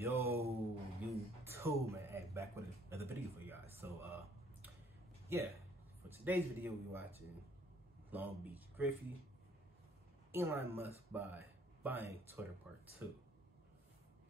Yo, YouTube, man, hey, back with another video for y'all. So, uh, yeah, for today's video, we're watching Long Beach Griffy, Elon Musk by buying Twitter Part 2.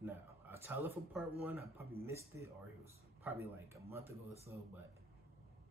Now, I'll tell it for Part 1, I probably missed it, or it was probably like a month ago or so, but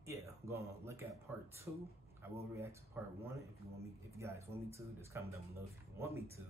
yeah, I'm gonna look at Part 2. I will react to Part 1 if you want me, if you guys want me to, just comment down below if you want me to.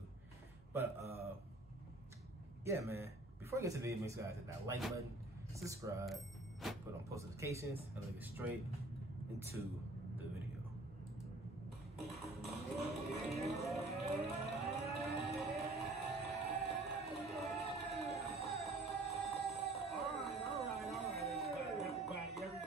But, uh, yeah, man, before I get to the video, make sure you guys hit that like button, subscribe, put on post notifications, and let's get straight into the video.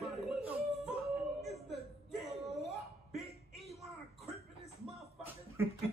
What the fuck is the deal? Big Elon cripping this motherfucker.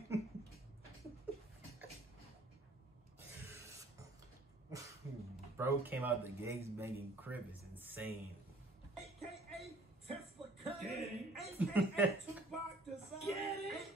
Bro came out the gangs banging crib is insane. AKA Tesla Cuz. Gang. AKA Tupac Design.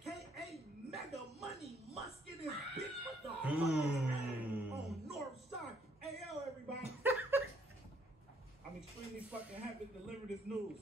AKA Mega Money Musk in his bitch. What the fuck Hmm. is? On North Side. Hey, yo, everybody. I'm extremely fucking happy to deliver this news.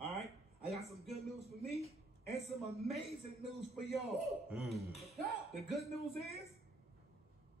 All right? I got some good news for me and some amazing news for y'all. Mm. The good news is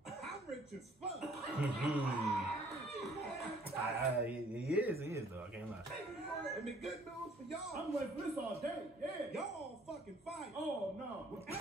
I'm rich as fuck. I, I, he he is, he is though. I can't lie. and the good news for y'all, I'm waiting for this all day. Yeah. y'all fucking fire. Oh no.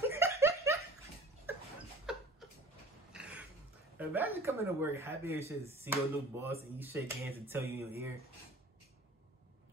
Imagine coming to work happy as shit, see your new boss, and you shake hands and tell you in your ear,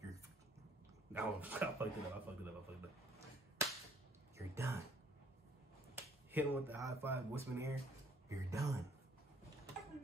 "You're." No, I fucked it up. I fucked it up. I fucked it up. You're done. Hit him with the high five, whisper in the ear. You're done.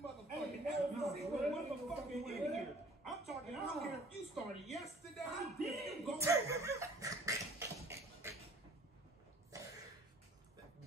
Every motherfucking, Hey, every no, single no, motherfucking no, in here. I'm talking, I don't care if you started yesterday. I did. you go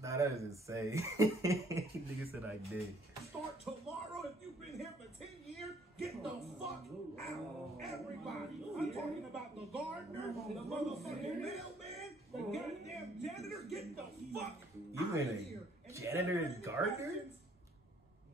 Nah, that is insane. Nigga said I did. start tomorrow if you've been here for 10 years, get the fuck out. Everybody. I'm talking about the gardener, the motherfucking mailman, the goddamn janitor, get the fuck You out of a here. And if janitor and gardener?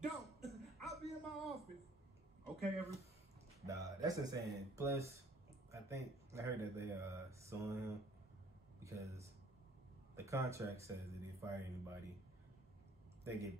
Don't. Okay, every Nah, that's insane. Plus, I think I heard that they uh suing him because the contract says that if they fire anybody, they get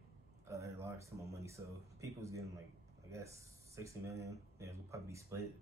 a large sum of money. So people's getting like I guess sixty million, and it will probably be split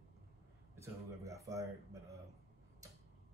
between whoever got fired. But uh,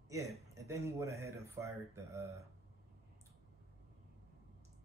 yeah, and then he went ahead and fired the uh,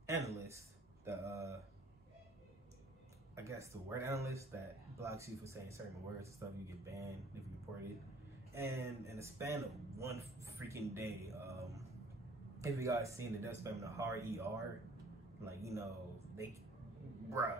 analyst, the uh, I guess the word analyst that blocks you for saying certain words and stuff, you get banned if you report it. And in the span of one freaking day, um, if you guys seen it, they're spamming the hard ER. Like, you know, they, bruh,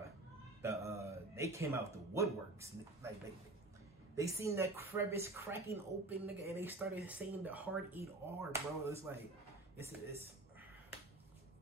the, uh, they came out the woodworks. Like, they, they seen that crevice cracking open, nigga, and they started saying the hard ER, bro. It's like, it's, it's,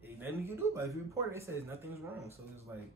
ain't nothing you can do it. If you report it, it says nothing's wrong. So it's like,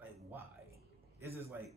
like why? It's just like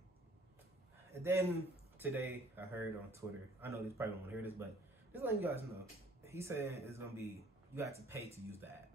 and then today I heard on Twitter, I know this probably won't hear this, but just letting you guys know. He said it's gonna be you have to pay to use the app.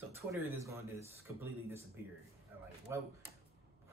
So Twitter is gonna just completely disappear. I'm like what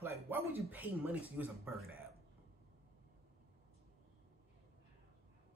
like why would you pay money to use a bird app?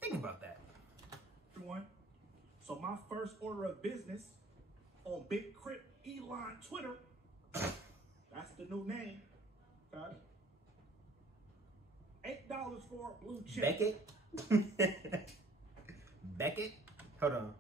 Think about that. everyone. So my first order of business on Big Crip Elon Twitter, that's the new name. It? Eight dollars for a blue check. Beckett? Beckett? Hold on.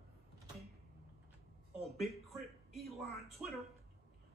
On Big Crip Elon Twitter.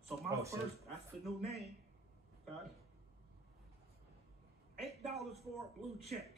So my Oh, shit. first, that's the new name. It? Eight dollars for a blue check.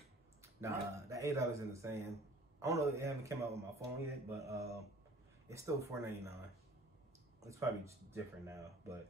Nah, that eight dollars in the sand. I don't know. If it haven't come out with my phone yet, but um, it's still four ninety nine. It's probably different now, but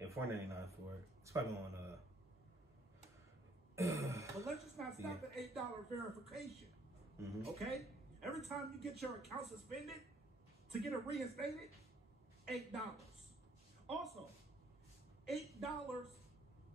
yeah, four ninety nine for it. It's probably on uh. But let's just not stop Yeah. at eight dollar verification. mhm. Okay? Every time you get your account suspended to get it reinstated, eight dollars. Also, eight dollars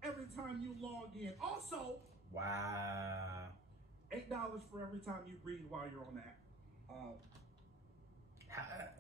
every time you log in. Also, Wow. eight dollars for every time you breathe while you're on the app. How,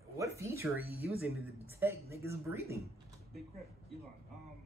what feature are you using to detect niggas breathing? Big Crip, Elon. Um,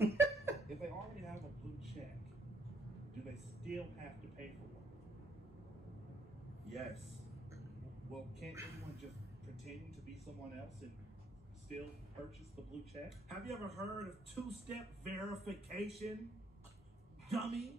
if they already have a blue check, do they still have to pay for one? Yes. Well, can't anyone just pretend to be someone else and still purchase the blue check? Have you ever heard of two-step verification? Dummy.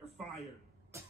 You're fired.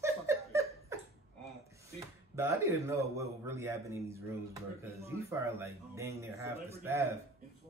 Uh, big, Nah, I need to know what really happened in these rooms, bro. Because he fired like um, dang near half the celebrities staff.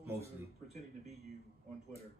Mostly. pretending to be you on Twitter.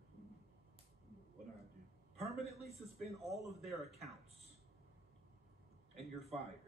What I do? Permanently suspend all of their accounts. And you're fired.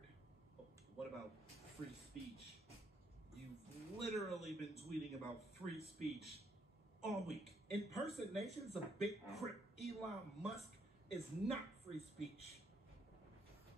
What about free speech? You've literally been tweeting about free speech all week. Impersonations of Big Crip Elon Musk is not free speech.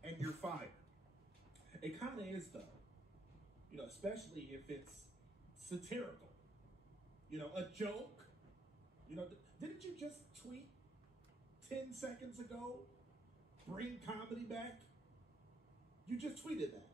And you're fired. It kind of is, though. You know, especially if it's satirical. You know, a joke. You know, didn't you just tweet 10 seconds ago? Bring comedy back? You just tweeted that.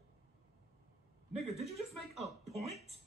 Nigga, did you just make a point?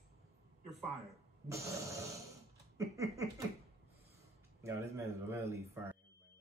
You're fired. Yo, this man is literally firing everybody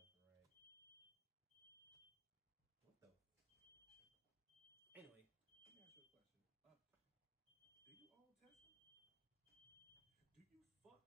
left and right. Anyway, Let me ask you a question. Uh, do you own Tesla? Do you fuck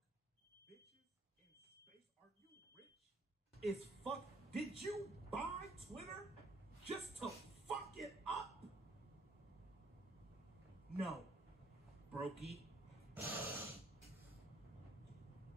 bitches in space? Are you rich? Is fuck. Did you buy Twitter just to fuck it up? No. Brokey.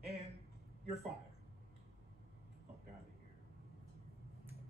And you're fired. Fuck out of here.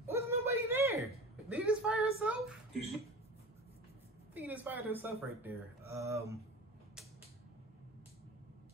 wasn't nobody there. Did he just fire himself? Did you? I think he just fired himself right there. Um,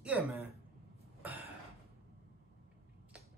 yeah, man.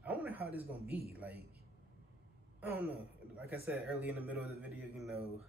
I wonder how this gonna be. Like, I don't know. Like I said early in the middle of the video, you know,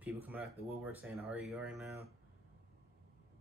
people coming out the woodwork saying the RER now.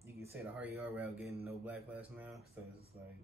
You can say the RER without getting no backlash now. So it's like,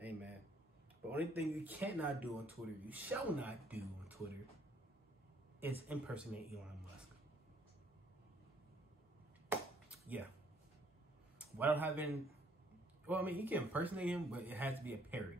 hey, man. The only thing you cannot do on Twitter, you shall not do on Twitter, is impersonate Elon Musk. Yeah. Without having, well, I mean, you can impersonate him, but it has to be a parody.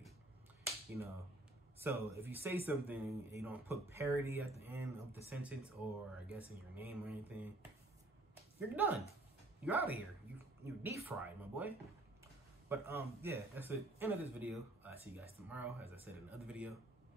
You know, so if you say something you don't put parody at the end of the sentence, or I guess in your name or anything, you're done. You're out of here. You you deep fried, my boy. But um, yeah, that's it. End of this video. I'll see you guys tomorrow, as I said in another video,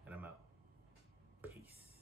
and I'm out. Peace.